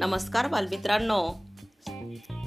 नमस्कार बालमित्रांनो.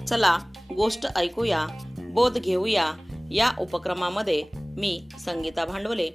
चला गोष्ट ऐकूया बोध घेऊया. या उपक्रमामध्ये मी संगीता भांडवले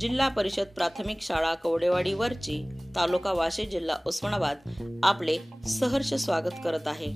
जिल्हा परिषद प्राथमिक शाळा कवडेवाडीवरची तालुका वाशी जिल्हा उस्मानाबाद आपले सहर्ष स्वागत करत आहे.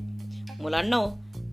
मुलांनो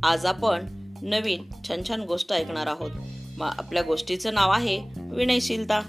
आज आपण नवीन छान छान गोष्ट ऐकणार आहोत. मग आपल्या गोष्टीचं नाव आहे विनयशीलता.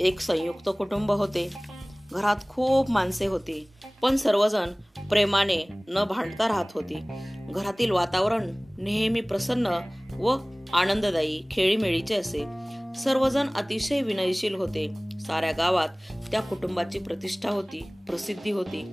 एक संयुक्त कुटुंब होते. घरात खूप माणसे होती पण सर्वजण प्रेमाने न भांडता राहत होती. घरातील वातावरण नेहमी प्रसन्न व आनंददायी खेळीमेळीचे असे. सर्वजण अतिशय विनयशील होते. साऱ्या गावात त्या कुटुंबाची प्रतिष्ठा होती प्रसिद्धी होती.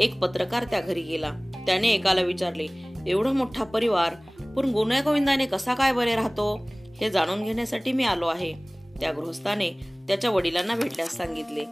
एक पत्रकार त्या घरी गेला. त्याने एकाला विचारले एवढा मोठा परिवार पण गुन्ह्या गोविंदाने कसा काय बरे राहतो? हे जाणून घेण्यासाठी मी आलो आहे. त्या गृहस्थाने त्याच्या वडिलांना भेटण्यास सांगितले.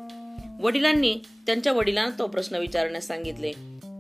वडिलांनी त्यांच्या वडिलांना तो प्रश्न विचारण्यास सांगितले.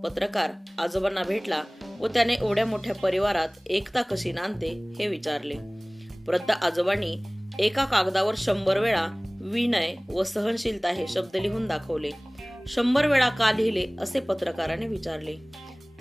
पत्रकार आजोबांना भेटला व त्याने एवढ्या मोठ्या परिवारात एकता कशी नांदते हे विचारले. वृद्ध आजोबांनी एका कागदावर शंभर वेळा विनय व सहनशीलता हे शब्द लिहून दाखवले. शंभर वेळा का लिहिले असे पत्रकाराने विचारले.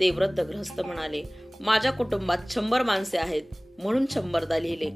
ते वृद्ध ग्रस्त म्हणाले माझ्या कुटुंबात शंभर माणसे आहेत म्हणून शंभरदा लिहिले.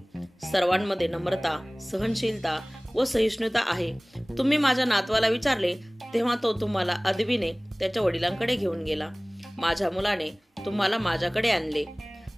सर्वांमध्ये नम्रता सहनशीलता व सहिष्णुता आहे. तुम्ही माझ्या नातवाला विचारले तेव्हा तो तुम्हाला अदबीने त्याच्या वडिलांकडे घेऊन गेला. माझ्या मुलाने तुम्हाला माझ्याकडे आणले.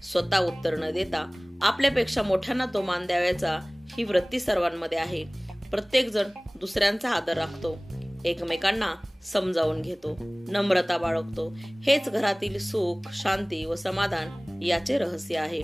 स्वतः उत्तर न देता आपल्यापेक्षा मोठ्यांना तो मान द्यावायचा ही वृत्ती सर्वांमध्ये आहे. प्रत्येक जण दुसऱ्यांचा आदर राखतो. एकमेकांना समजावून घेतो. नम्रता बाळगतो. हेच घरातील सुख शांती व समाधान याचे रहस्य आहे.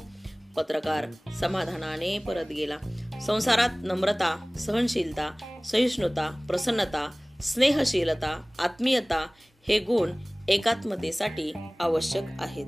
पत्रकार समाधानाने परत गेला. संसारात नम्रता सहनशीलता सहिष्णुता प्रसन्नता स्नेहशीलता आत्मीयता हे गुण एकात्मतेसाठी आवश्यक आहेत.